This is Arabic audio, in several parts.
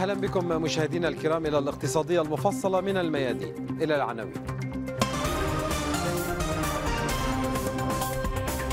أهلا بكم مشاهدينا الكرام إلى الاقتصادية المفصلة من الميادين إلى العناوين.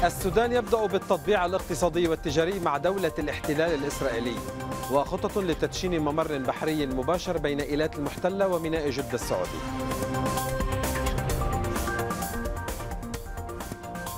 السودان يبدأ بالتطبيع الاقتصادي والتجاري مع دولة الاحتلال الإسرائيلي وخطط لتدشين ممر بحري مباشر بين إيلات المحتلة وميناء جدة السعودي.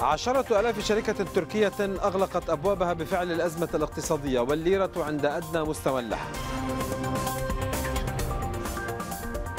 عشرة ألاف شركة تركية أغلقت أبوابها بفعل الأزمة الاقتصادية والليرة عند أدنى مستوى لها.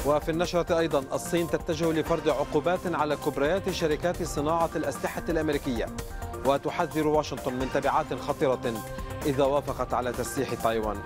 وفي النشرة أيضا الصين تتجه لفرض عقوبات على كبريات شركات صناعة الأسلحة الأمريكية. وتحذر واشنطن من تبعات خطيرة إذا وافقت على تسليح تايوان.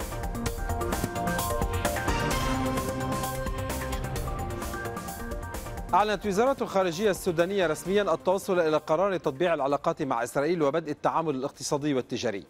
أعلنت وزارة الخارجية السودانية رسميا التوصل إلى قرار تطبيع العلاقات مع إسرائيل وبدء التعامل الاقتصادي والتجاري.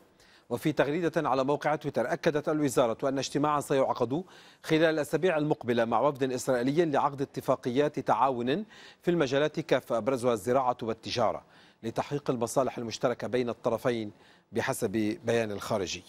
وفي تغريدة على موقع تويتر أكدت الوزارة أن اجتماعا سيعقد خلال الأسابيع المقبلة مع وفد إسرائيلي لعقد اتفاقيات تعاون في المجالات كافة أبرزها الزراعة والتجارة لتحقيق المصالح المشتركة بين الطرفين بحسب بيان الخارجية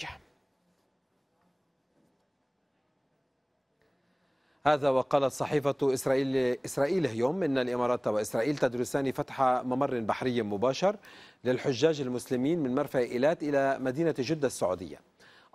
هذا وقالت صحيفة إسرائيل, إسرائيل اليوم إن الإمارات وإسرائيل تدرسان فتح ممر بحري مباشر للحجاج المسلمين من مرفأ إيلات إلى مدينة جدة السعودية.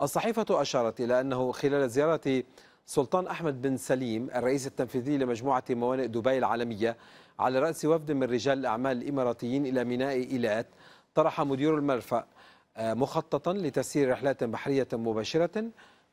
الصحيفة أشارت إلى أنه خلال زيارة سلطان أحمد بن سليم الرئيس التنفيذي لمجموعة موانئ دبي العالمية على رأس وفد من رجال الأعمال الإماراتيين إلى ميناء إيلات طرح مدير المرفأ مخططا لتسيير رحلات بحرية مباشرة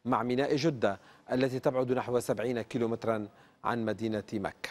مع ميناء جدة التي تبعد نحو 70 كيلومترا عن مدينة مكة.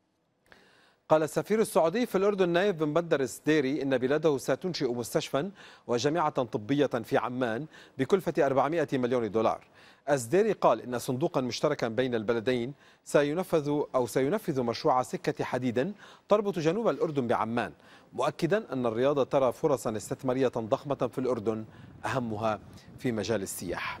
قال السفير السعودي في الأردن نايف بن بدر السديري إن بلاده ستنشئ مستشفى وجامعة طبية في عمان بكلفة 400 مليون دولار. الزديري قال إن صندوقا مشتركا بين البلدين سينفذ أو سينفذ مشروع سكة حديد تربط جنوب الأردن بعمان مؤكدا أن الرياض ترى فرصا استثمارية ضخمة في الأردن أهمها في مجال السياحة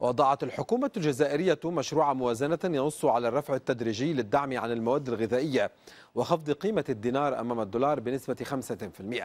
وضعت الحكومة الجزائرية مشروع موازنة ينص على الرفع التدريجي للدعم عن المواد الغذائية وخفض قيمة الدينار أمام الدولار بنسبة 5%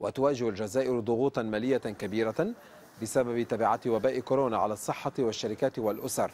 وتواجه الجزائر ضغوطا مالية كبيرة بسبب تبعات وباء كورونا على الصحة والشركات والأسر.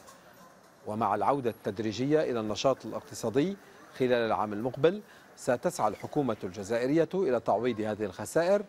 ومع العودة التدريجية إلى النشاط الاقتصادي خلال العام المقبل ستسعى الحكومة الجزائرية إلى تعويض هذه الخسائر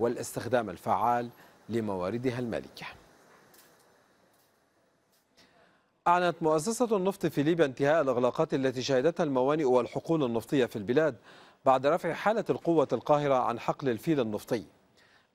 والاستخدام الفعال لمواردها المالية أعلنت مؤسسة النفط في ليبيا انتهاء الإغلاقات التي شهدتها الموانئ والحقول النفطية في البلاد بعد رفع حالة القوة القاهرة عن حقل الفيل النفطي.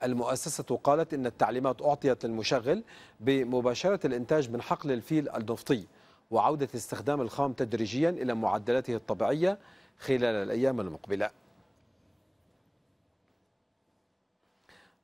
المؤسسة قالت إن التعليمات أعطيت للمشغل بمباشرة الإنتاج من حقل الفيل النفطي وعودة استخدام الخام تدريجيا إلى معدلاته الطبيعية خلال الأيام المقبلة.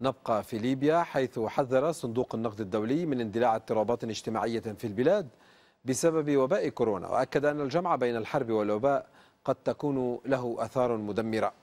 نبقى في ليبيا حيث حذر صندوق النقد الدولي من اندلاع اضطرابات اجتماعية في البلاد بسبب وباء كورونا. وأكد أن الجمع بين الحرب والوباء قد تكون له أثار مدمرة.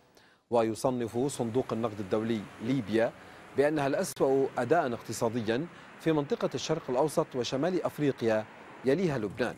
ويصنف صندوق النقد الدولي ليبيا بأنها الأسوأ أداء اقتصاديا في منطقة الشرق الأوسط وشمال أفريقيا يليها لبنان.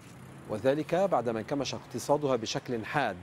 وذلك بعدما انكمش اقتصادها بشكل حاد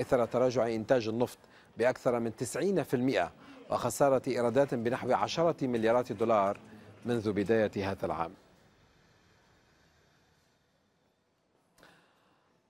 إثر تراجع إنتاج النفط بأكثر من 90% وخسارة إيرادات بنحو عشرة مليارات دولار منذ بداية هذا العام.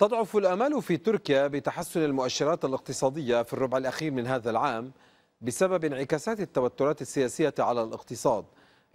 تضعف الامال في تركيا بتحسن المؤشرات الاقتصادية في الربع الأخير من هذا العام بسبب انعكاسات التوترات السياسية على الاقتصاد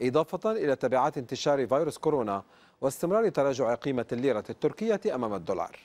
إضافة إلى تبعات انتشار فيروس كورونا واستمرار تراجع قيمة الليرة التركية أمام الدولار.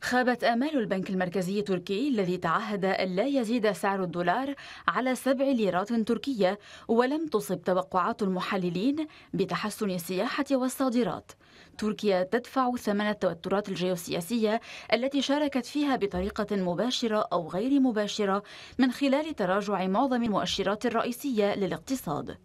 خابت آمال البنك المركزي التركي الذي تعهد أن لا يزيد سعر الدولار على سبع ليرات تركية ولم تصب توقعات المحللين بتحسن السياحة والصادرات تركيا تدفع ثمن التوترات الجيوسياسية التي شاركت فيها بطريقة مباشرة أو غير مباشرة من خلال تراجع معظم المؤشرات الرئيسية للاقتصاد.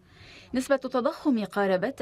نسبة التضخم قاربت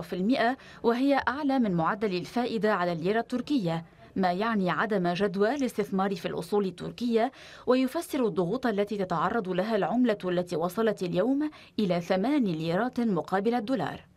في المئة وهي أعلى من معدل الفائدة على الليرة التركية ما يعني عدم جدوى الاستثمار في الأصول التركية ويفسر الضغوط التي تتعرض لها العملة التي وصلت اليوم إلى ثمان ليرات مقابل الدولار.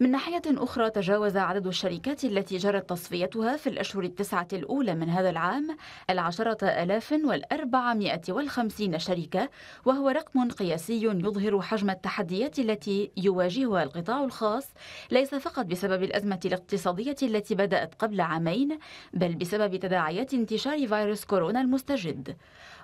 من ناحية أخرى تجاوز عدد الشركات التي جرت تصفيتها في الأشهر التسعة الأولى من هذا العام العشرة آلاف والأربعمائة والخمسين شركة وهو رقم قياسي يظهر حجم التحديات التي يواجهها القطاع الخاص ليس فقط بسبب الأزمة الاقتصادية التي بدأت قبل عامين بل بسبب تداعيات انتشار فيروس كورونا المستجد.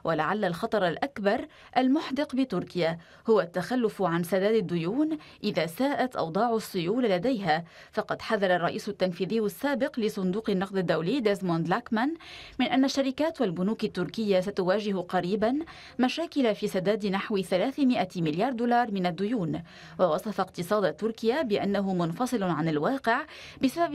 ولعل الخطر الأكبر المحدق بتركيا هو التخلف عن سداد الديون إذا ساءت أوضاع السيولة لديها. فقد حذر الرئيس التنفيذي السابق لصندوق النقد الدولي ديزموند لاكمان من أن الشركات والبنوك التركية ستواجه قريبا مشاكل في سداد نحو 300 مليار دولار من الديون. ووصف اقتصاد تركيا بأنه منفصل عن الواقع بسبب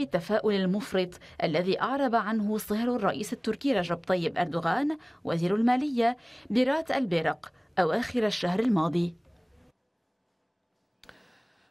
التفاؤل المفرط الذي أعرب عنه صهر الرئيس التركي رجب طيب أردوغان وزير المالية برات البيرق أواخر الشهر الماضي.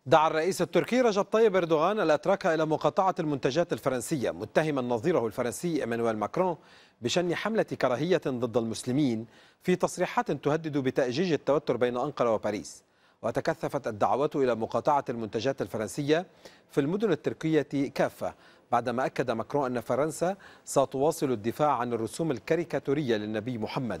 دعا الرئيس التركي رجب طيب إردوغان الأتراك إلى مقاطعة المنتجات الفرنسية متهما نظيره الفرنسي إيمانويل ماكرون بشن حملة كراهية ضد المسلمين في تصريحات تهدد بتأجيج التوتر بين أنقرة وباريس. وتكثفت الدعوات إلى مقاطعة المنتجات الفرنسية في المدن التركية كافة بعدما أكد ماكرون أن فرنسا ستواصل الدفاع عن الرسوم الكاريكاتورية للنبي محمد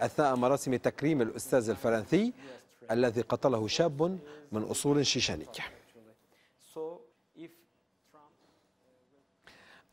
أثناء مراسم تكريم الأستاذ الفرنسي الذي قتله شاب من أصول شيشانية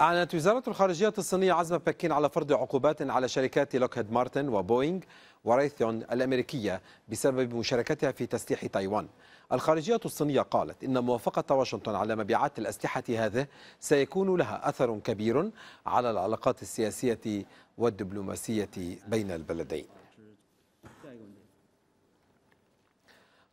أعلنت وزارة الخارجية الصينية عزم بكين على فرض عقوبات على شركات لوكهيد مارتن وبوينغ وريثيون الأمريكية بسبب مشاركتها في تسليح تايوان. الخارجية الصينية قالت إن موافقة واشنطن على مبيعات الأسلحة هذه سيكون لها أثر كبير على العلاقات السياسية والدبلوماسية بين البلدين.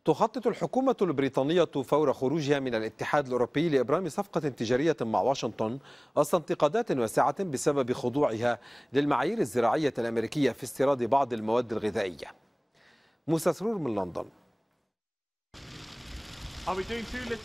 تخطط الحكومة البريطانية فور خروجها من الاتحاد الأوروبي لإبرام صفقة تجارية مع واشنطن وسط انتقادات واسعة بسبب خضوعها للمعايير الزراعية الأمريكية في استيراد بعض المواد الغذائية. موسى سرور من لندن.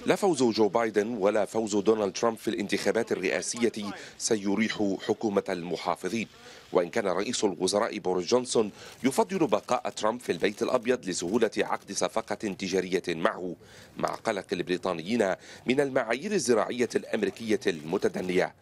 لا فوز جو بايدن ولا فوز دونالد ترامب في الانتخابات الرئاسية سيريح حكومة المحافظين. وإن كان رئيس الوزراء بوريس جونسون يفضل بقاء ترامب في البيت الأبيض لسهولة عقد صفقة تجارية معه مع قلق البريطانيين من المعايير الزراعية الأمريكية المتدنية.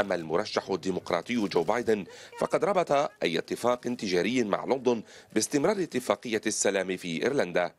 أما المرشح الديمقراطي جو بايدن فقد ربط أي اتفاق تجاري مع لندن باستمرار اتفاقية السلام في إيرلندا.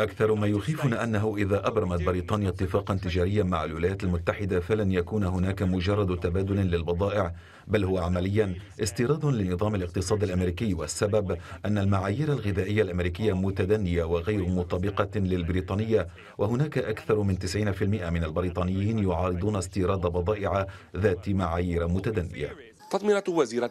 أكثر ما يخيفنا أنه إذا أبرمت بريطانيا اتفاقا تجاريا مع الولايات المتحدة فلن يكون هناك مجرد تبادل للبضائع بل هو عمليا استيراد لنظام الاقتصاد الأمريكي. والسبب أن المعايير الغذائية الأمريكية متدنية وغير مطابقة للبريطانية وهناك أكثر من 90% من البريطانيين يعارضون استيراد بضائع ذات معايير متدنية. تطمينة وزيرة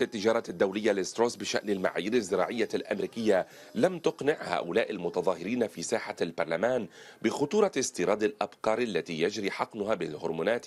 التجارة الدولية لستروس بشأن المعايير الزراعية الأمريكية لم تقنع هؤلاء المتظاهرين في ساحة البرلمان بخطورة استيراد الأبقار التي يجري حقنها بالهرمونات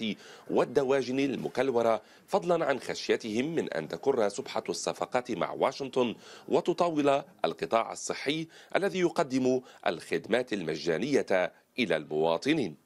والدواجن المكلورة فضلا عن خشيتهم من أن تكر سبحة الصفقات مع واشنطن وتطاول القطاع الصحي الذي يقدم الخدمات المجانية إلى المواطنين.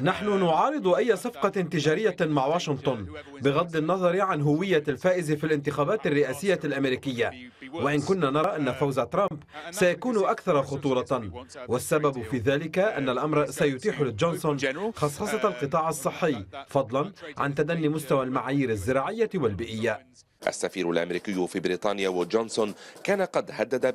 نحن نعارض أي صفقة تجارية مع واشنطن بغض النظر عن هوية الفائز في الانتخابات الرئاسية الأمريكية. وإن كنا نرى أن فوز ترامب سيكون أكثر خطورة. والسبب في ذلك أن الأمر سيتيح لجونسون خصخصة القطاع الصحي فضلا عن تدني مستوى المعايير الزراعية والبيئية. السفير الأمريكي في بريطانيا وجونسون كان قد هدد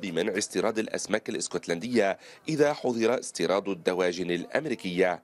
بمنع استيراد الأسماك الإسكتلندية إذا حظر استيراد الدواجن الأمريكية.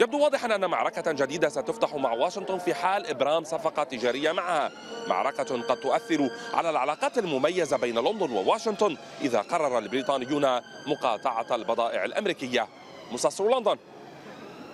يبدو واضحا أن معركة جديدة ستفتح مع واشنطن في حال إبرام صفقة تجارية معها. معركة قد تؤثر على العلاقات المميزة بين لندن وواشنطن إذا قرر البريطانيون مقاطعة البضائع الأمريكية. مستصر لندن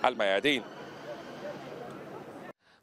الميادين.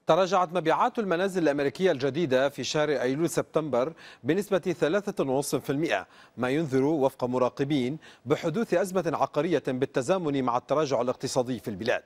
تراجعت مبيعات المنازل الأمريكية الجديدة في شهر أيلول سبتمبر بنسبة 3.5% ما ينذر وفق مراقبين بحدوث أزمة عقارية بالتزامن مع التراجع الاقتصادي في البلاد.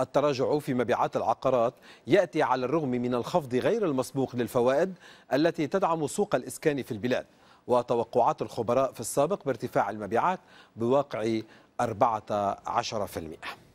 التراجع في مبيعات العقارات يأتي على الرغم من الخفض غير المسبوق للفوائد التي تدعم سوق الإسكان في البلاد وتوقعات الخبراء في السابق بارتفاع المبيعات بواقع 14%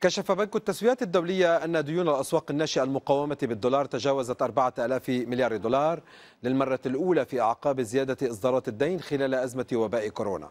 كشف بنك التسويات الدولية أن ديون الأسواق الناشئة المقاومة بالدولار تجاوزت 4000 مليار دولار للمرة الأولى في أعقاب زيادة إصدارات الدين خلال أزمة وباء كورونا.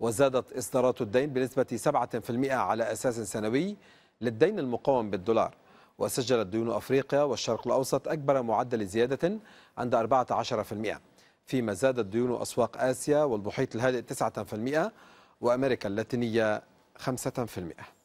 وزادت إصدارات الدين بنسبة 7% على أساس سنوي للدين المقوم بالدولار. وسجلت ديون أفريقيا والشرق الأوسط أكبر معدل زيادة عند 14% فيما زادت ديون أسواق آسيا والمحيط الهادئ 9% وأمريكا اللاتينية 5%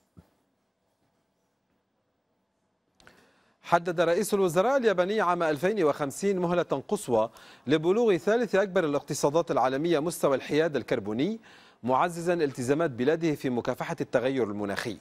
حدد رئيس الوزراء الياباني عام 2050 مهلة قصوى لبلوغ ثالث أكبر الاقتصادات العالمية مستوى الحياد الكربوني معززا التزامات بلاده في مكافحة التغير المناخي.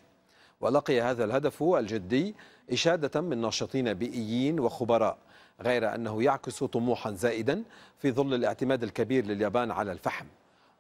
ولقي هذا الهدف الجدي إشادة من ناشطين بيئيين وخبراء غير أنه يعكس طموحا زائدا في ظل الاعتماد الكبير لليابان على الفحم.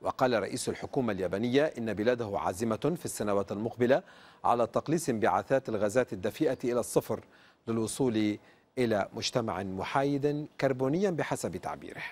وقال رئيس الحكومة اليابانية إن بلاده عازمة في السنوات المقبلة على تقليص انبعاثات الغازات الدفيئة إلى الصفر للوصول إلى مجتمع محايد كربونيا بحسب تعبيره.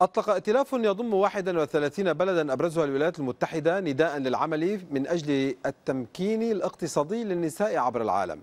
أطلق ائتلاف يضم 31 بلدا أبرزها الولايات المتحدة نداء للعمل من أجل التمكين الاقتصادي للنساء عبر العالم.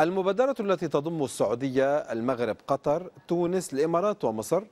المبادرة التي تضم السعودية المغرب قطر تونس الإمارات ومصر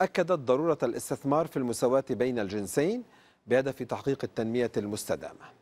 أكدت ضرورة الاستثمار في المساواة بين الجنسين بهدف تحقيق التنمية المستدامة.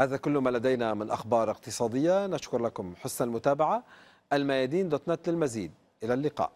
هذا كل ما لدينا من أخبار اقتصادية. نشكر لكم حسن المتابعة. الميادين دوت نت للمزيد. إلى اللقاء.